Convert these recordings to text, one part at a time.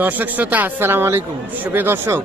দর্শক শ্রোতা, আসসালামু আলাইকুম। শুভ দর্শক।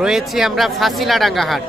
রয়েছি আমরা ফাঁসিলাডাঙ্গা হাট।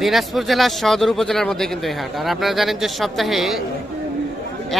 দিনাজপুর জেলার সদর উপজেলার মধ্যে কিন্তু এই হাট। আর আপনারা জানেন যে সপ্তাহে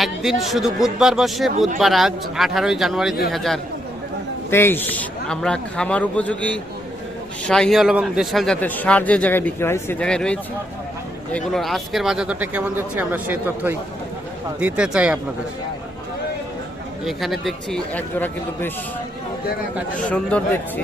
একদিন শুধু বুধবার বসে, বুধবার আজ আঠারোই জানুয়ারি দুই হাজার তেইশ। আমরা খামার উপযোগী শাহিয়াল এবং দেশাল জাতের সার যে জায়গায় বিক্রি হয়, সে জায়গায় রয়েছে। এগুলোর আজকের বাজার দরটা কেমন যাচ্ছে, আমরা সেই তথ্যই দিতে চাই আপনাদের। এখানে দেখছি এক জোড়া কিন্তু বেশ সুন্দর দেখছি।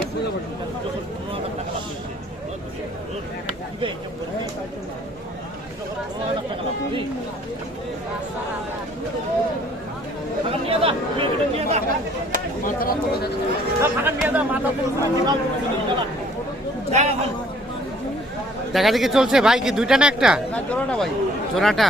দেখা দেখি চলছে। ভাই কি দুইটা না একটা? জোড়াটা ভাই। জোড়াটা?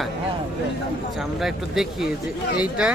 আচ্ছা আমরা একটু দেখি যে এইটা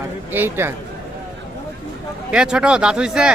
আর এইটা। কে ছোট? দাঁত হইছে?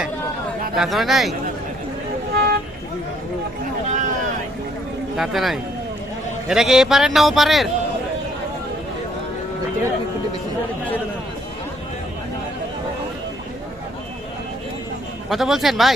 দাঁত হয় নাই? দাঁতে নাই। এটা কি এপারের না ওপারের কত বলছেন ভাই?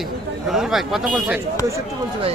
ভাই কত বলছেন? চৌষট্টি বলছি ভাই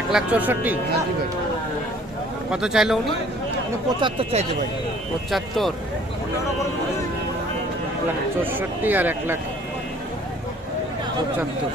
এক লাখ চৌষট্টি। কত চাইলো উনি? পঁচাত্তর চাইছে ভাই। পঁচাত্তর। লাখ চৌষট্টি আর এক লাখ পঁচাত্তর।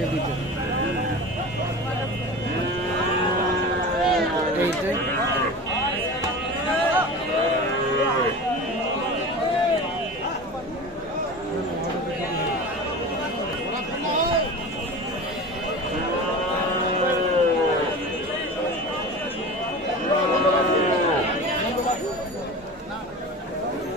এইটাই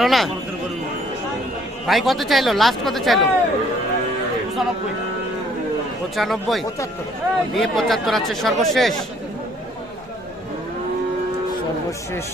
হলো না? ভাই কত চাইলো? লাস্ট কত চাইলো? পঁচানব্বই। দিয়ে পঁচাত্তর। আছে সর্বশেষ। সর্বশেষ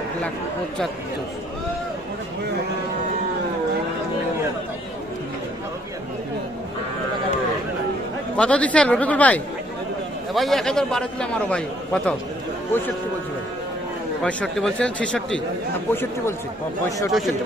এক লাখ পঁচাত্তর। কত দিচ্ছেন রবিকুল ভাই? ভাই এক হাজার বারো দিলাম আরও ভাই। কত? পঁয়ষট্টি বলছি ভাই। পঁয়ষট্টি বলছেন? ছেষট্টি? পঁয়ষট্টি বলছি। পঁয়ষট্টি।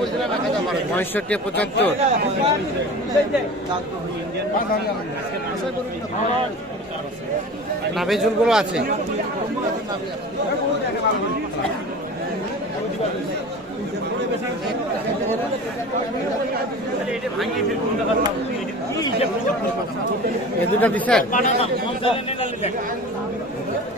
পঁয়ষট্টি পঁচাত্তর? নাভি ঝুলগুলো আছে? এই দুটা দিছেন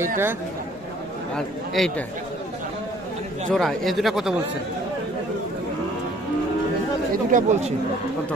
এইটা আর এইটা। জোড়া এই দুটা কত বলছেন এই দুটা বলছি। কত?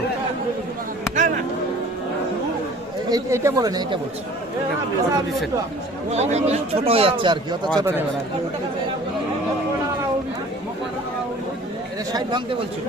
এই- এইটা বলে না এইটা বলছি। ছোট হয়ে যাচ্ছে আর কি অত ছোট নেবে না এটা ষাট ভাঙতে বলছি।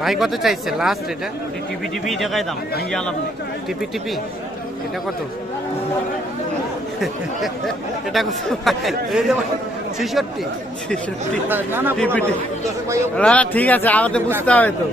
ভাই কত চাইছে? লাস্ট এটা? টিভি টিভি জায়গায় দাম ভাঙ্গি আলাপ নেই টিপি টিপি? এটা কত? এটা কত? ছেষট্টি। টিপি টিপি। না ঠিক আছে আমাদের বুঝতে হবে তো।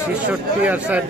ছেষট্টি আর ষাট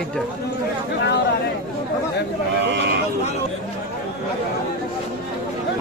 এইটা।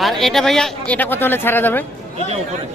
আর এটা ভাইয়া এটা কত হলে ছাড়া যাবে? উপরে।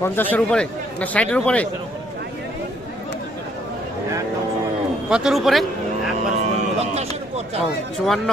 পঞ্চাশের উপরে? না ষাটের উপরে? কতর উপরে? চুয়ান্ন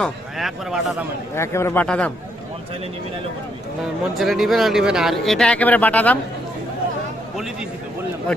একবার বাটা দাম আছে। একেবারে বাটা দাম। মন চাইলে নিবি না, নিবে না আর এটা একেবারে বাটা দাম?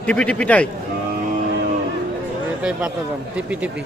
টিপি টিপিটাই এটাই বাটা দাম টিপি টিপি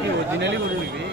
কি অরিজিনালি বলবি হ্যাঁ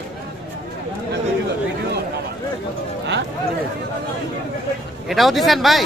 এটাও দিছেন ভাই?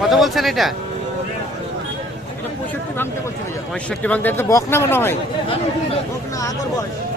কত বলছেন এটা? পঁয়ষট্টি ভাঙতে বলছি ভাইয়া। পঁয়ষট্টি ভাঙতে তো বকনা মনে হয়?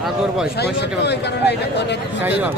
আগর বয়স। পঁয়ষট্টি।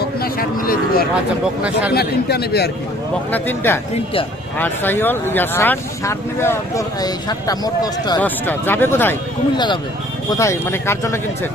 বকনা আচ্ছা সার বকনা তিনটা নেবে আর কি। বকনা তিনটা? তিনটা। আর ইয়া ষাট? ষাট নেবে ষাটটা মোট দশটা দশটা। যাবে কোথায়? কুমিল্লা যাবে। কোথায়? মানে কার জন্য কিনছেন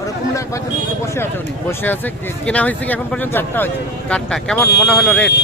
বসে আছে উনি। বসে আছে? কেনা হয়েছে কি এখন পর্যন্ত? চারটা হয়েছে। চারটা। কেমন মনে হলো রেট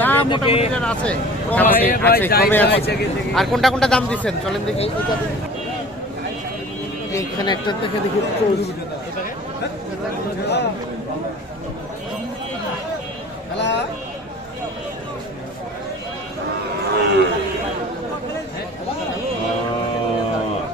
না মোটামুটি আছে মোটামুটি আছে কমে আছে। আর কোনটা কোনটা দাম দিচ্ছেন? চলেন দেখি। এইখানে একটা দেখে দেখি।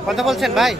কত বলছেন ভাই?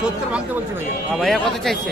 সত্তর ভাঙতে বলছি ভাইয়া। ভাইয়া কত চাইছে?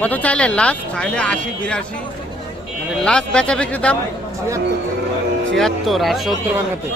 কত চাইলেন লাস্ট চাইলে আশি বিরাশি। মানে লাস্ট বেচা বিক্রির দাম? ছিয়াত্তর আর সত্তর ভাঙাতে।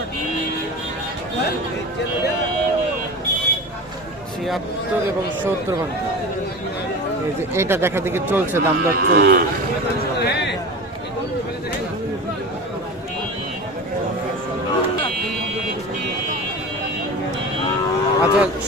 ছিয়াত্তর এবং সত্তর ভাঙা এই যে এইটা দেখা দেখি চলছে দাম দর চলছে।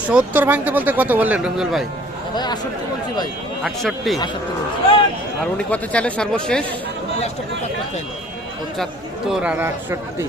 সত্তর ভাঙতে বলতে কত বললেন রমজুল ভাই? ভাই বলছি ভাই। আটষট্টি? আর উনি কত চাইলে সর্বশেষ? পঁচাত্তর আর আটষট্টি।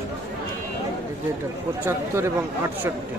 পঁচাত্তর এবং আটষট্টি।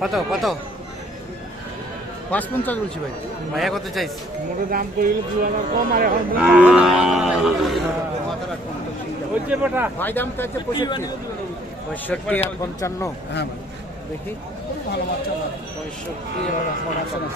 কত কত? পাঁচ পঞ্চাশ বলছি ভাই। ভাইয়া কত চাইছে? মোটর দাম করিলে দু হাজার কম আর এখন হচ্ছে বেটা। ভাই দাম চাইছে পঁয়ষট্টি। পঁয়ষট্টি আর পঞ্চান্ন। হ্যাঁ দেখি। ভালো বাচ্চা পঁয়ষট্টি আর পঞ্চান্ন।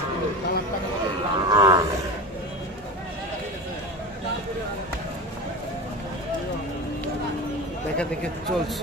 দেখা দেখে চলছে।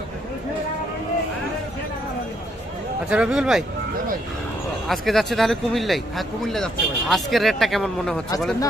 আচ্ছা রবিকুল হ্যাঁ ভাই আজকে যাচ্ছে তাহলে কুমিল্লাই? হ্যাঁ কুমিল্লা যাচ্ছে ভাই। আজকের রেটটা কেমন মনে হচ্ছে আজকে বলেন? না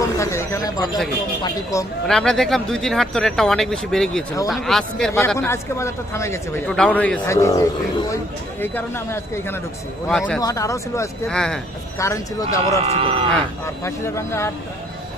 কম থাকে। এখানে বাজার থাকে। কম পাটি কম। মানে আমরা দেখলাম দুই তিন হাট তো রেটটা অনেক বেশি বেড়ে গিয়েছিল। হ্যাঁ, আজকের এখন বাজারটা আজকে বাজারটা থামে গেছে ভাই একটু ডাউন হয়ে গেছে। হ্যাঁ কিন্তু ওই এই কারণে আমি আজকে এখানে ঢুকছি। অন্য- আচ্ছা, আচ্ছা। হাট আরও ছিল আজকে। হ্যাঁ, হ্যাঁ। কারেন্ট ছিল জাবরার ছিল। হ্যাঁ। আর ফাঁসিলাডাঙ্গা হাট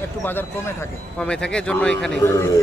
একটু বাজার কমে থাকে। কমে থাকে জন্য এখানে।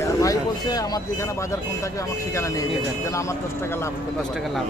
আর ভাই বলছে আমার যেখানে বাজার কম থাকে আমার সেখানে নিয়ে যান। যেন আমার দশ টাকা লাভ দশ টাকা লাভ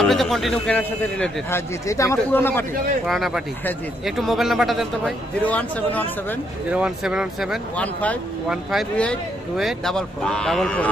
আপনি তো কন্টিনিউ কেনার সাথে রিলেটেড হ্যাঁ জি জি এটা আমার পুরোনো পার্টি। পুরানা পার্টি। হ্যাঁ জি জি। একটু মোবাইল নাম্বারটা দেন তো ভাই। Zero one seven one seven zero one seven one seven one five one five two eight two eight double four. Double four.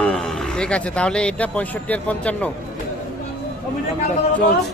ঠিক আছে তাহলে এটা পঁয়ষট্টি আর পঞ্চান্ন। চলছে।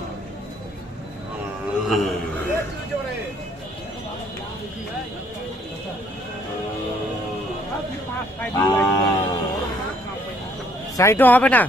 সাইডও হবে না?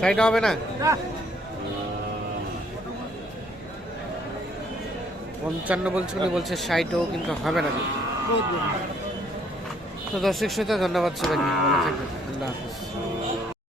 সাইডও হবে না? পঞ্চান্ন বলছে উনি বলছে সাইডও, কিন্তু হবে না। তো দর্শক শ্রোতা, ধন্যবাদ সবাইকে। আল্লাহ হাফিজ।